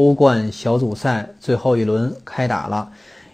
欧冠小组赛最后一轮开打了，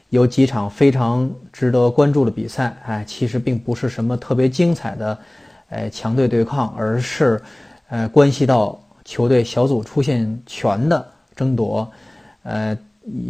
有几场非常值得关注的比赛。哎，其实并不是什么特别精彩的，哎，强队对抗，而是，呃，关系到球队小组出线权的争夺。呃，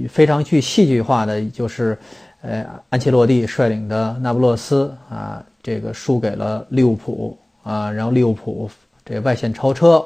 非常具戏剧化的就是，呃，安切洛蒂率领的那不勒斯啊，这个输给了利物浦。啊，然后利物浦这外线超车，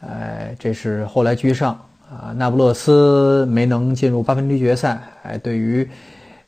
哎，这是后来居上啊。那不勒斯没能进入八分之一决赛，哎，对于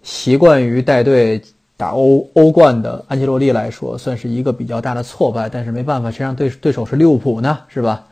习惯于带队打欧欧冠的安切洛蒂来说，算是一个比较大的挫败。但是没办法，谁让对对手是利物浦呢？是吧？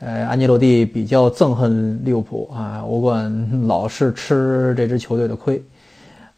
呃，安切洛蒂比较憎恨利物浦啊，欧冠老是吃这支球队的亏。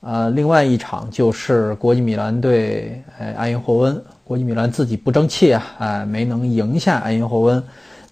啊，另外一场就是国际米兰对哎阿因霍温。国际米兰自己不争气啊，啊，没能赢下埃因霍温，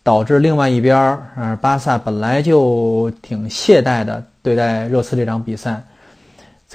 导致另外一边儿，巴萨本来就挺懈怠的对待热刺这场比赛，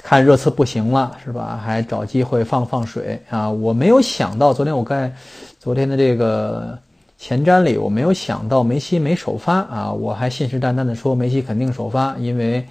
看热刺不行了是吧？还找机会放放水啊！我没有想到，昨天我在昨天的这个前瞻里，我没有想到梅西没首发啊！我还信誓旦旦的说梅西肯定首发，因为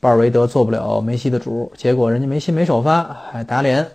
巴尔韦德做不了梅西的主，结果人家梅西没首发还打脸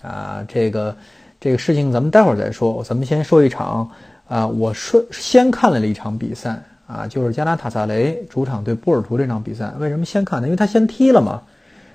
啊！这个。这个事情咱们待会儿再说，咱们先说一场啊，我说先看了一场比赛啊，就是加拉塔萨雷主场对波尔图这场比赛。为什么先看呢？因为他先踢了嘛，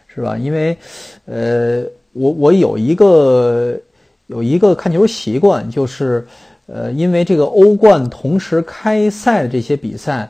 是吧？因为，呃，我我有一个有一个看球习惯，就是呃，因为这个欧冠同时开赛的这些比赛，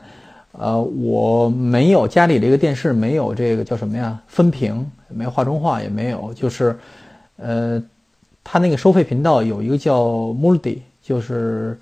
呃，我没有家里这个电视没有这个叫什么呀？分屏没有画中画也没有，就是呃。他那个收费频道有一个叫 Multi，就是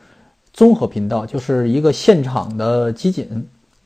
综合频道，就是一个现场的集锦，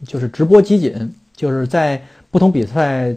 就是直播集锦，就是在不同比赛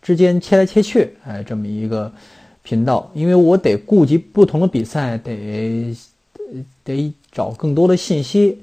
之间切来切去，哎，这么一个频道。因为我得顾及不同的比赛，得得找更多的信息。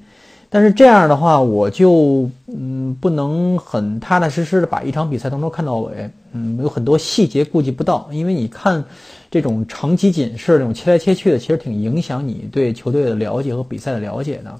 但是这样的话，我就嗯不能很踏踏实实的把一场比赛从头看到尾，嗯，有很多细节顾及不到。因为你看这种长期紧式、这种切来切去的，其实挺影响你对球队的了解和比赛的了解的。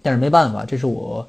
但是没办法，这是我，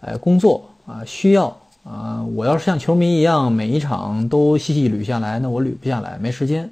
呃，工作啊需要啊。我要是像球迷一样每一场都细细捋下来，那我捋不下来，没时间。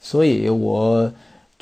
所以我。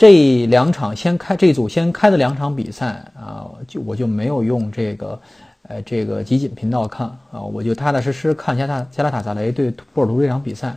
这两场先开，这组先开的两场比赛啊，就我就没有用这个，呃，这个集锦频道看啊，我就踏踏实实看加塔加拉塔萨雷对波尔图这场比赛，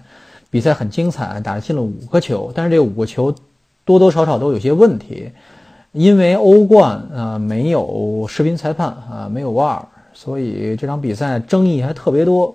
比赛很精彩，打进了五个球，但是这五个球多多少少都有些问题，因为欧冠啊没有视频裁判啊，没有 VAR，所以这场比赛争议还特别多。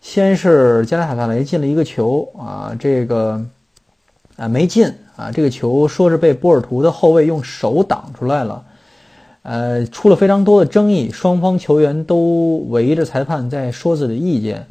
先是加拉塔萨雷进了一个球啊，这个啊没进。啊，这个球说是被波尔图的后卫用手挡出来了，呃，出了非常多的争议，双方球员都围着裁判在说自己的意见，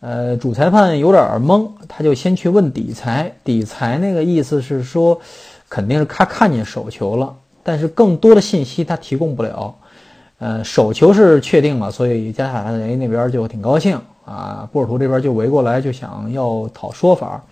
呃，主裁判有点懵，他就先去问底裁，底裁那个意思是说，肯定是他看见手球了，但是更多的信息他提供不了，呃，手球是确定了，所以加塔雷那边就挺高兴啊，波尔图这边就围过来就想要讨说法。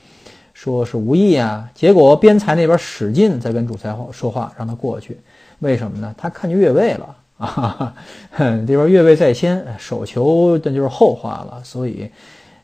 说是无意啊，结果边裁那边使劲在跟主裁说话，让他过去。为什么呢？他看见越位了啊，这边越位在先，手球那就是后话了。所以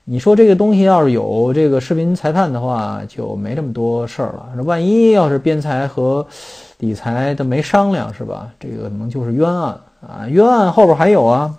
你说这个东西要是有这个视频裁判的话，就没这么多事儿了。万一要是边裁和底裁都没商量，是吧？这个可能就是冤案啊，冤案后边还有啊。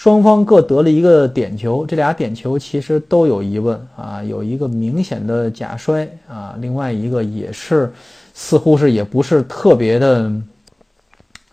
双方各得了一个点球，这俩点球其实都有疑问啊，有一个明显的假摔啊，另外一个也是，似乎是也不是特别的，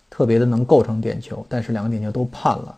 特别的能构成点球，但是两个点球都判了。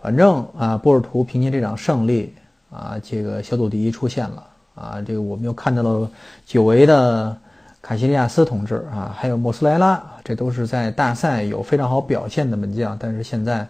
反正啊，波尔图凭借这场胜利啊，这个小组第一出现了啊，这个我们又看到了久违的卡西利亚斯同志啊，还有莫斯莱拉，这都是在大赛有非常好表现的门将，但是现在。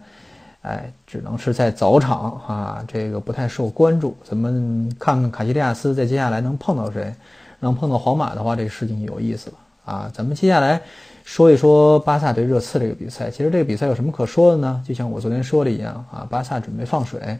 哎，只能是在早场啊，这个不太受关注。咱们看看卡西利亚斯在接下来能碰到谁，能碰到皇马的话，这个事情有意思了啊。咱们接下来说一说巴萨对热刺这个比赛。其实这个比赛有什么可说的呢？就像我昨天说的一样啊，巴萨准备放水，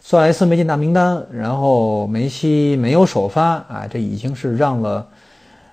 苏亚雷斯没进大名单，然后梅西没有首发啊，这已经是让了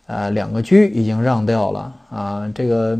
呃两个居，已经让掉了啊，这个。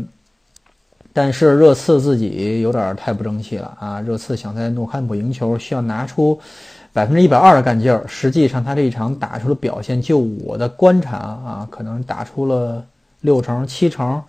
但是热刺自己有点太不争气了啊！热刺想在诺坎普赢球，需要拿出百分之一百二的干劲儿。实际上，他这一场打出的表现，就我的观察啊，可能打出了六成、七成。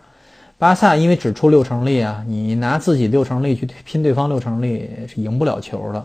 巴萨因为只出六成力啊，你拿自己六成力去拼对方六成力，是赢不了球的。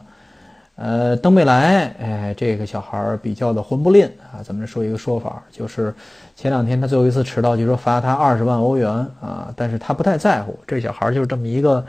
呃，登贝莱，哎，这个小孩比较的混不吝啊。咱们说一个说法，就是前两天他最后一次迟到，就说罚他二十万欧元啊，但是他不太在乎。这小孩就是这么一个，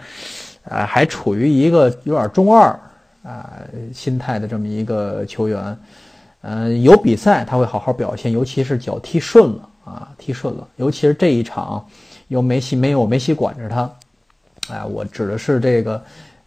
啊，还处于一个有点中二啊心态的这么一个球员。嗯，有比赛他会好好表现，尤其是脚踢顺了啊，踢顺了。尤其是这一场，有梅西没有梅西管着他，哎，我指的是这个。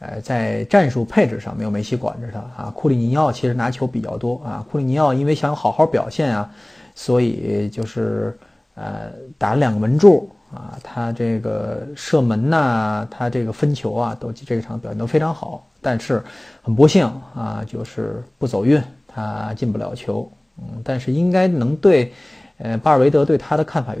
呃，在战术配置上没有梅西管着他啊。库里尼奥其实拿球比较多啊。库里尼奥因为想好好表现啊，所以就是呃打了两个门柱啊。他这个射门呐，他这个分球啊，都这场表现都非常好。但是很不幸啊，就是不走运，他进不了球。嗯，但是应该能对呃巴尔韦德对他的看法有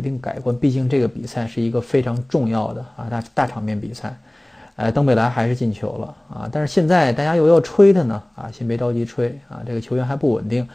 一定改观。毕竟这个比赛是一个非常重要的啊大大场面比赛。哎，登贝莱还是进球了啊！但是现在大家又要吹他呢啊，先别着急吹啊，这个球员还不稳定，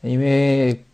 因为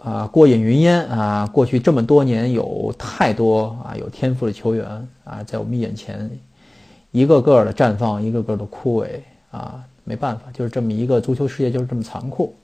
啊过眼云烟啊，过去这么多年有太多啊有天赋的球员啊在我们眼前一个个的绽放，一个个的枯萎啊，没办法，就是这么一个足球世界就是这么残酷。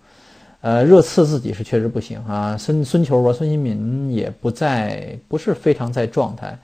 呃，热刺自己是确实不行啊，孙孙球吧，孙兴敏也不在，不是非常在状态，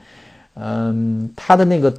嗯，他的那个。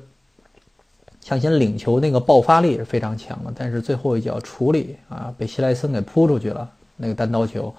抢先领球那个爆发力是非常强的，但是最后一脚处理啊，被希莱森给扑出去了。那个单刀球，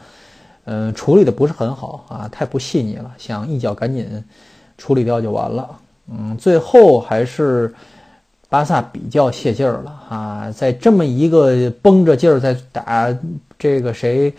嗯，处理的不是很好啊，太不细腻了，想一脚赶紧处理掉就完了。嗯，最后还是巴萨比较泄劲儿了啊，在这么一个绷着劲儿在打这个谁，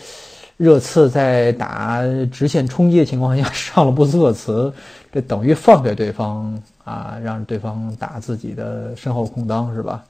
热刺在打直线冲击的情况下上了布斯克茨，这等于放给对方。啊，让对方打自己的身后空当是吧？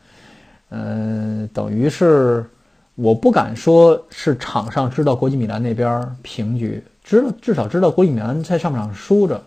嗯，等于是我不敢说是场上知道国际米兰那边平局，知道至少知道国际米兰在上半场输着，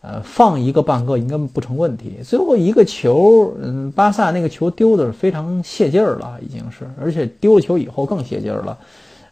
呃，放一个半个应该不成问题。最后一个球，嗯，巴萨那个球丢的非常泄劲儿了，已经是，而且丢了球以后更泄劲儿了，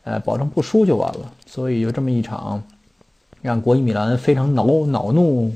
呃，保证不输就完了。所以就这么一场，让国际米兰非常恼恼怒。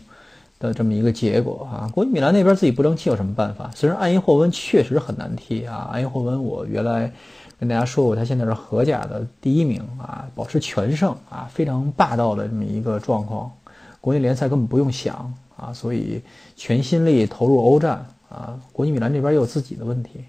的这么一个结果啊，国际米兰那边自己不争气有什么办法？虽然安因霍温确实很难踢啊，安因霍温我原来跟大家说过，他现在是荷甲的第一名啊，保持全胜啊，非常霸道的这么一个状况，国内联赛根本不用想啊，所以全心力投入欧战啊。国际米兰这边也有自己的问题，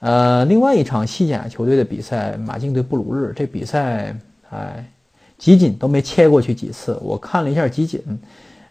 呃，另外一场西甲球队的比赛，马竞对布鲁日，这比赛哎，集锦都没切过去几次，我看了一下集锦。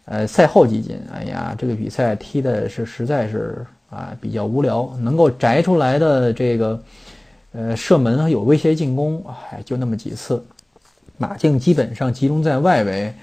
呃，赛后集锦，哎呀，这个比赛踢的是实在是啊比较无聊，能够摘出来的这个呃射门有威胁进攻，哎，就那么几次。马竞基本上集中在外围，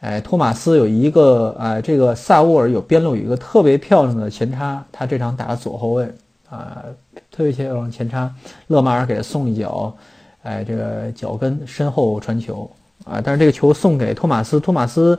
哎，托马斯有一个啊，这个萨乌尔有边路有一个特别漂亮的前插，他这场打左后卫啊，特别漂亮前插，勒马尔给他送一脚，哎，这个脚跟身后传球啊，但是这个球送给托马斯，托马斯。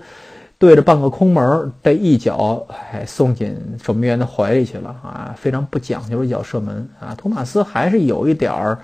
对着半个空门，这一脚哎送进守门员的怀里去了啊！非常不讲究一脚射门啊！托马斯还是有一点儿，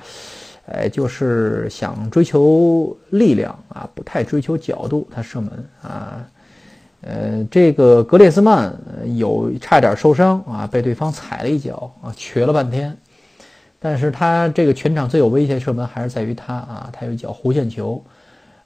哎，就是想追求力量啊，不太追求角度。他射门啊，呃，这个格列兹曼有差点受伤啊，被对方踩了一脚啊，瘸了半天。但是他这个全场最有威胁射门还是在于他啊，他有一脚弧线球。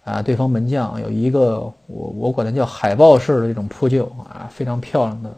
啊，对方门将有一个我我管它叫海豹式的这种扑救啊，非常漂亮的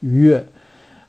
愉悦。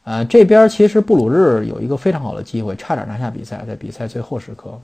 啊，这边其实布鲁日有一个非常好的机会，差点拿下比赛，在比赛最后时刻，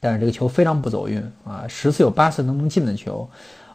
但是这个球非常不走运啊，十次有八次都能进的球，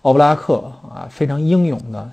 奥布拉克啊非常英勇的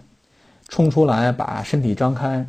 冲出来，把身体张开，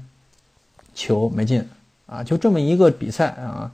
球没进啊，就这么一个比赛啊，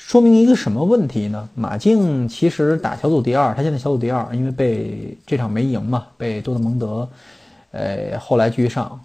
说明一个什么问题呢？马竞其实打小组第二，他现在小组第二，因为被这场没赢嘛，被多特蒙德，呃，后来居上。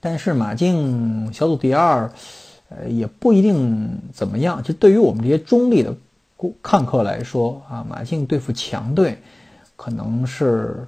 但是马竞小组第二，呃，也不一定怎么样。就对于我们这些中立的看客来说啊，马竞对付强队，可能是，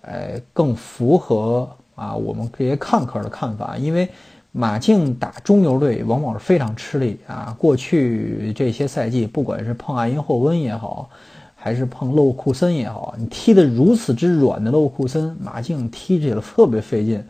呃，更符合啊我们这些看客的看法，因为。马竞打中游队往往是非常吃力啊！过去这些赛季，不管是碰爱因霍温也好，还是碰勒沃库森也好，你踢得如此之软的勒沃库森，马竞踢起来特别费劲。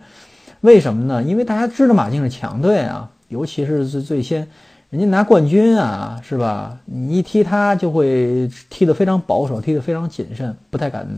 为什么呢？因为大家知道马竞是强队啊，尤其是最最先，人家拿冠军啊，是吧？你一踢他就会踢得非常保守，踢得非常谨慎，不太敢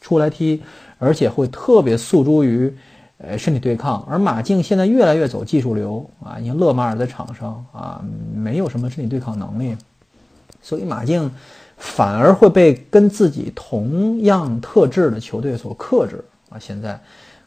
出来踢，而且会特别诉诸于。呃，身体对抗，而马竞现在越来越走技术流啊！你看勒马尔在场上啊，没有什么身体对抗能力，所以马竞反而会被跟自己同样特质的球队所克制啊！现在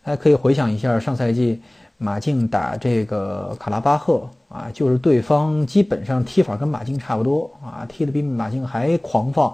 还可以回想一下上赛季马竞打这个卡拉巴赫啊，就是对方基本上踢法跟马竞差不多啊，踢得比马竞还狂放，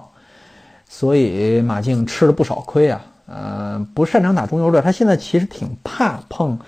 所以马竞吃了不少亏啊！呃，不擅长打中游队，他现在其实挺怕碰，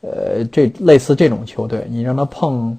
呃，这类似这种球队，你让他碰，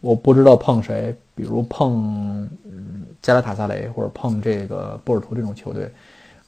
我不知道碰谁，比如碰嗯加拉塔萨雷或者碰这个波尔图这种球队，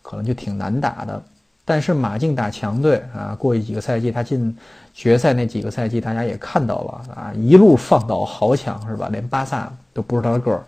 可能就挺难打的。但是马竞打强队啊，过去几个赛季他进决赛那几个赛季，大家也看到了啊，一路放倒豪强是吧？连巴萨都不是他的个儿，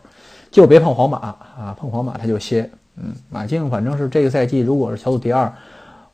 就别碰皇马啊，碰皇马他就歇。嗯，马竞反正是这个赛季，如果是小组第二，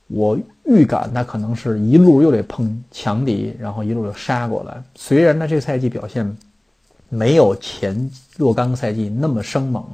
我预感他可能是一路又得碰强敌，然后一路又杀过来。虽然呢，这个赛季表现没有前若干个赛季那么生猛，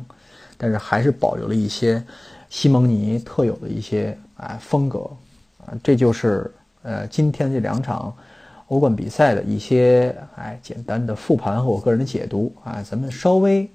但是还是保留了一些西蒙尼特有的一些哎风格啊。这就是呃今天这两场欧冠比赛的一些哎简单的复盘和我个人的解读啊。咱们稍微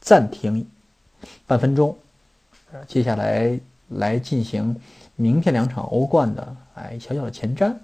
暂停半分钟。接下来来进行明天两场欧冠的哎小小的前瞻。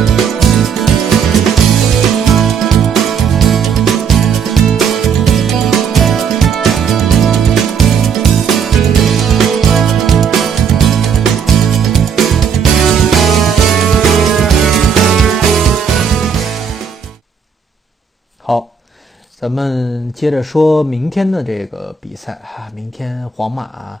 咱们接着说明天的这个比赛哈，明天皇马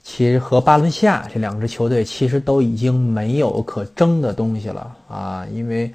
其实和巴伦西亚这两支球队其实都已经没有可争的东西了啊，因为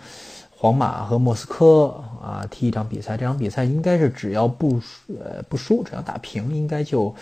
皇马和莫斯科啊踢一场比赛，这场比赛应该是只要不输呃不输，只要打平，应该就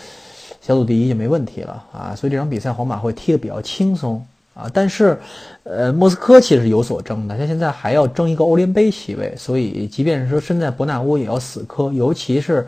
小组第一就没问题了啊，所以这场比赛皇马会踢得比较轻松。啊，但是，呃，莫斯科其实有所争的，他现在还要争一个欧联杯席位，所以即便是说身在伯纳乌也要死磕，尤其是，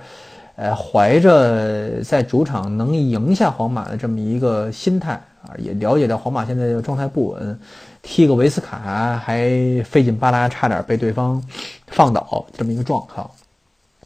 呃，怀着在主场能赢下皇马的这么一个心态啊，也了解到皇马现在的状态不稳，踢个维斯卡还费劲巴拉，差点被对方放倒这么一个状况，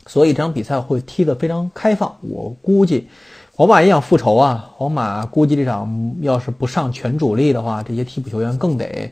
所以这场比赛会踢得非常开放，我估计。皇马也想复仇啊！皇马估计这场要是不上全主力的话，这些替补球员更得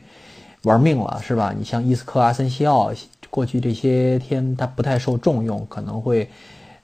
玩命了，是吧？你像伊斯科、阿森西奥，过去这些天他不太受重用，可能会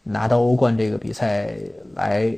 拿到欧冠这个比赛来，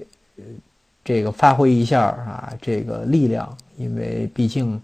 这个发挥一下啊，这个力量，因为毕竟，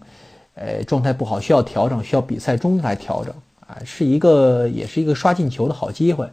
呃，状态不好，需要调整，需要比赛中来调整啊，是一个也是一个刷进球的好机会。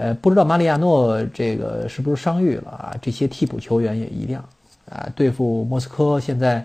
呃，不知道马里亚诺这个是不是伤愈了啊？这些替补球员也一样啊。对付莫斯科，现在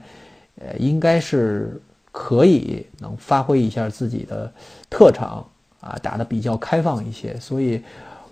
呃应该是可以能发挥一下自己的特长啊，打得比较开放一些。所以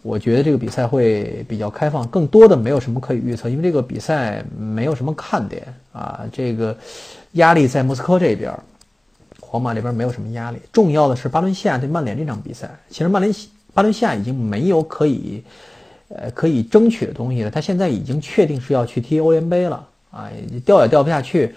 我觉得这个比赛会比较开放，更多的没有什么可以预测，因为这个比赛没有什么看点啊。这个压力在莫斯科这边，皇马这边没有什么压力。重要的是巴伦西亚对曼联这场比赛，其实曼联。巴伦西亚已经没有可以，呃，可以争取的东西了。他现在已经确定是要去踢欧联杯了啊，掉也掉不下去。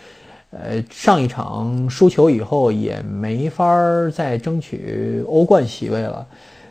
呃，上一场输球以后也没法再争取欧冠席位了。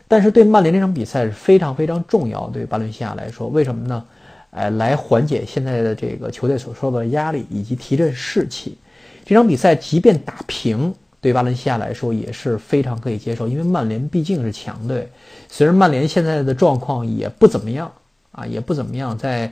但是对曼联这场比赛是非常非常重要，对巴伦西亚来说，为什么呢？哎，来缓解现在的这个球队所受到的压力，以及提振士气。这场比赛即便打平，对巴伦西亚来说也是非常可以接受，因为曼联毕竟是强队。虽然曼联现在的状况也不怎么样啊，也不怎么样，在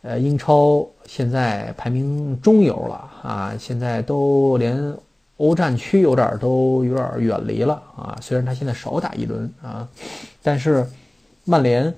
呃英超现在排名中游了啊，现在都连欧战区有点都有点远离了啊。虽然他现在少打一轮啊，但是曼联。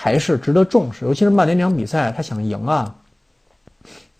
还是值得重视，尤其是曼联这场比赛，他想赢啊，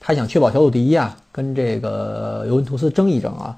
他想确保小组第一啊，跟这个尤文图斯争一争啊，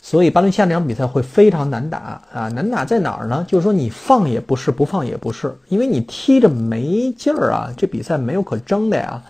所以巴伦西亚这场比赛会非常难打啊，难打在哪儿呢？就是说你放也不是，不放也不是，因为你踢着没劲儿啊，这比赛没有可争的呀，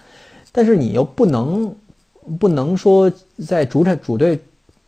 但是你又不能不能说在主场主队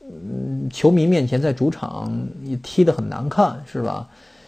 嗯球迷面前在主场你踢得很难看是吧？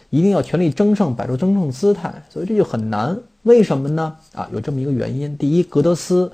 一定要全力争胜，摆出争胜姿态，所以这就很难。为什么呢？啊，有这么一个原因。第一，格德斯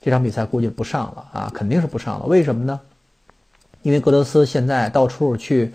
这场比赛估计不上了啊，肯定是不上了。为什么呢？因为格德斯现在到处去，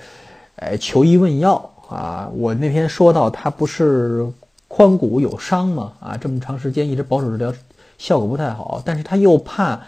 哎，求医问药啊。我那天说到他不是髋骨有伤吗？啊，这么长时间一直保守治疗，效果不太好。但是他又怕，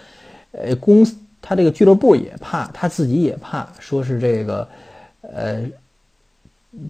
呃，公司他这个俱乐部也怕，他自己也怕，说是这个，呃。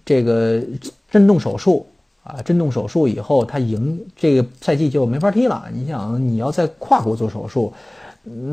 这个震动手术啊，震动手术以后，他赢这个赛季就没法踢了。你想，你要在胯骨做手术，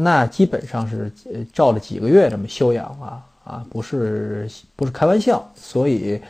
那基本上是照了几个月这么休养啊啊，不是不是开玩笑。所以，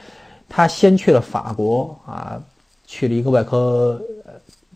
他先去了法国啊，去了一个外科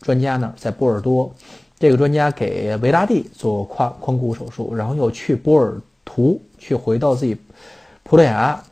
专家那儿，在波尔多，这个专家给维拉蒂做胯髋骨手术，然后又去波尔图，去回到自己葡萄牙。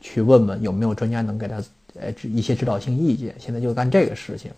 去问问有没有专家能给他呃指一些指导性意见。现在就干这个事情，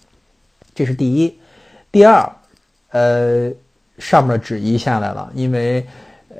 这是第一。第二，呃，上面的旨意下来了，因为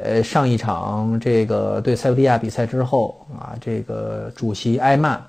呃上一场这个对塞维利亚比赛之后啊，这个主席埃曼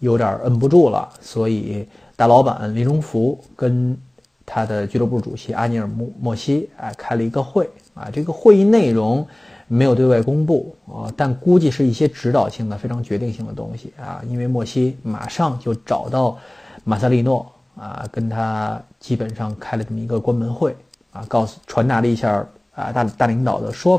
有点摁不住了，所以大老板林荣福跟他的俱乐部主席阿尼尔莫莫西啊开了一个会啊，这个会议内容。没有对外公布啊，但估计是一些指导性的、非常决定性的东西啊。因为莫西马上就找到马萨利诺啊，跟他基本上开了这么一个关门会啊，告诉传达了一下啊大大领导的说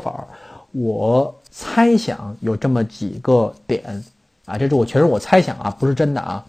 法。我猜想有这么几个点啊，这是我全是我猜想啊，不是真的啊。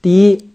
第一，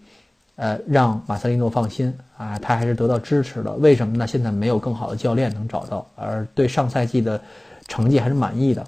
呃，让马塞利诺放心啊，他还是得到支持的。为什么呢？现在没有更好的教练能找到，而对上赛季的。成绩还是满意的。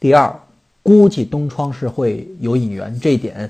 第二，估计东窗是会有引援，这一点，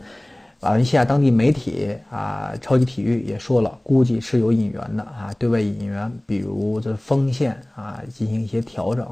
瓦伦西亚当地媒体啊，超级体育也说了，估计是有引援的啊，对外引援，比如这锋线啊进行一些调整，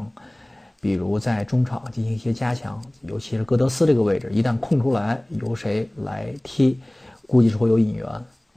比如在中场进行一些加强，尤其是戈德斯这个位置，一旦空出来，由谁来踢，估计是会有引援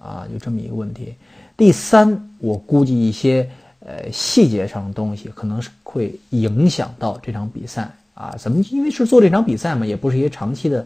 啊，就这么一个问题。第三，我估计一些。呃，细节上的东西可能是会影响到这场比赛啊。怎么？因为是做这场比赛嘛，也不是一些长期的、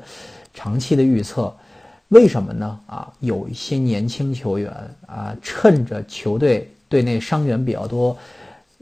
长期的预测。为什么呢？啊，有一些年轻球员啊，趁着球队队内伤员比较多。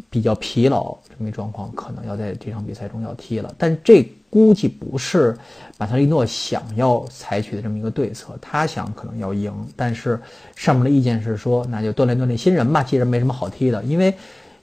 比较疲劳这么一状况，可能要在这场比赛中要踢了，但这估计不是马特利诺想要采取的这么一个对策。他想可能要赢，但是上面的意见是说，那就锻炼锻炼新人吧。既然没什么好踢的，因为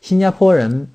新加坡人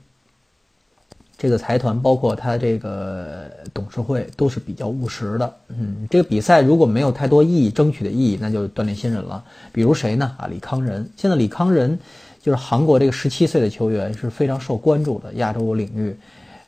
这个财团包括他这个董事会都是比较务实的。嗯，这个比赛如果没有太多意义，争取的意义，那就锻炼新人了。比如谁呢？啊，李康仁。现在李康仁。就是韩国这个十七岁的球员是非常受关注的亚洲领域，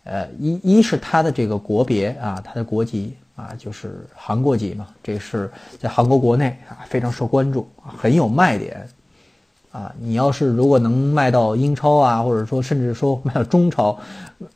呃，一一是他的这个国别啊，他的国籍啊，就是韩国籍嘛，这是在韩国国内啊非常受关注，很有卖点，啊，你要是如果能卖到英超啊，或者说甚至说卖到中超，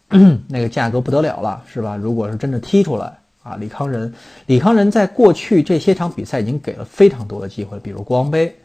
那个价格不得了了，是吧？如果是真的踢出来啊，李康仁，李康仁在过去这些场比赛已经给了非常多的机会，比如国王杯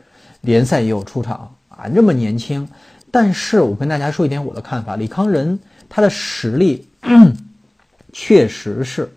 联赛也有出场。啊，这么年轻，但是我跟大家说一点我的看法，李康仁他的实力 确实是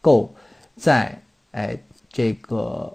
够在哎这个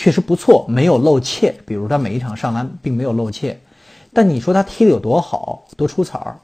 确实不错，没有漏怯。比如他每一场上篮并没有漏怯，但你说他踢的有多好，多出彩儿，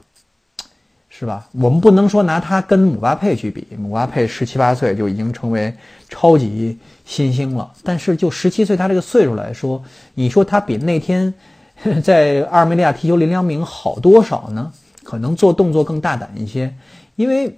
是吧？我们不能说拿他跟姆巴佩去比，姆巴佩十七八岁就已经成为超级新星了。但是就十七岁他这个岁数来说，你说他比那天 在阿尔梅利亚踢球林良铭好多少呢？可能做动作更大胆一些，因为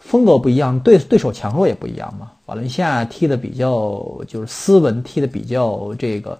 风格不一样，对对手强弱也不一样嘛。瓦伦西亚踢的比较就是斯文，踢的比较这个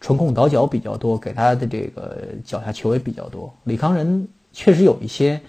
传控倒脚比较多，给他的这个脚下球也比较多。李康仁确实有一些。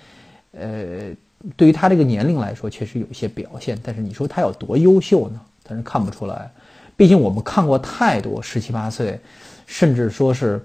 呃，对于他这个年龄来说，确实有一些表现，但是你说他有多优秀呢？但是看不出来。毕竟我们看过太多十七八岁，甚至说是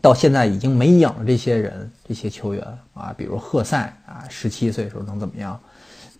到现在已经没影的这些人、这些球员啊，比如赫塞啊，十七岁时候能怎么样？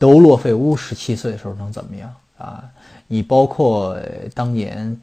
尤洛费乌十七岁的时候能怎么样啊？你包括当年。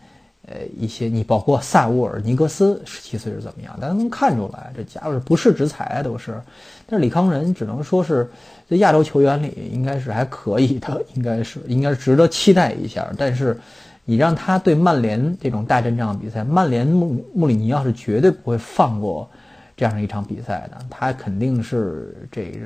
呃，一些你包括萨乌尔尼格斯十七岁是怎么样？大家能看出来，这家伙是不世之才都是。但是李康仁只能说是在亚洲球员里应该是还可以的，应该是应该是值得期待一下。但是你让他对曼联这种大阵仗比赛，曼联穆穆里尼奥是绝对不会放过这样一场比赛的，他肯定是这个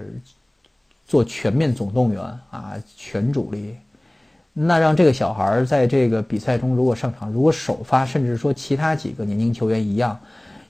做全面总动员啊，全主力。那让这个小孩在这个比赛中如果上场，如果首发，甚至说其他几个年轻球员一样，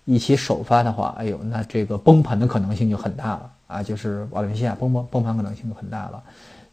一起首发的话，哎呦，那这个崩盘的可能性就很大了啊！就是瓦伦西亚崩崩崩盘可能性就很大了，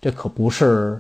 这可不是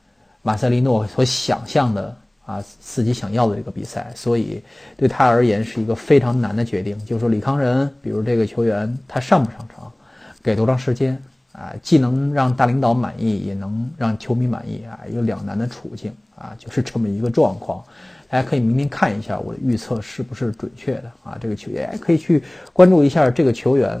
马塞利诺所想象的啊，自己想要的这个比赛，所以对他而言是一个非常难的决定。就是说李康仁，比如这个球员，他上不上场，给多长时间？啊，既能让大领导满意，也能让球迷满意啊，一个两难的处境啊，就是这么一个状况。大家可以明天看一下我的预测是不是准确的啊？这个球员可以去关注一下这个球员，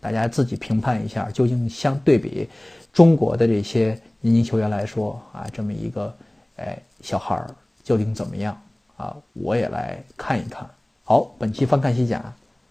大家自己评判一下，究竟相对比中国的这些年轻球员来说啊，这么一个哎小孩儿究竟怎么样啊？我也来看一看。好，本期翻看西甲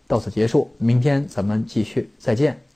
到此结束，明天咱们继续，再见。